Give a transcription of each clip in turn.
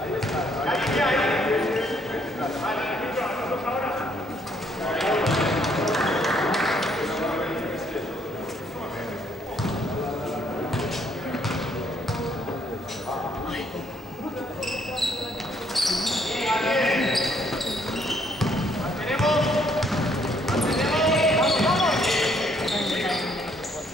Ahí está.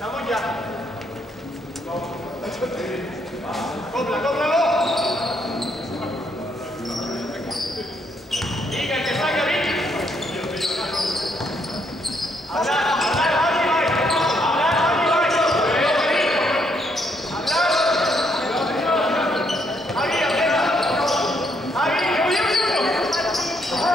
¡Vamos ya! ¡Cómpla, cómplalo!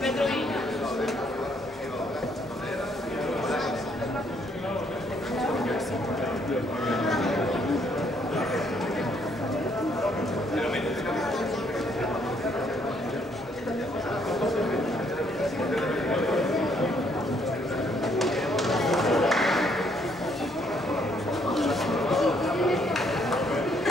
Pedro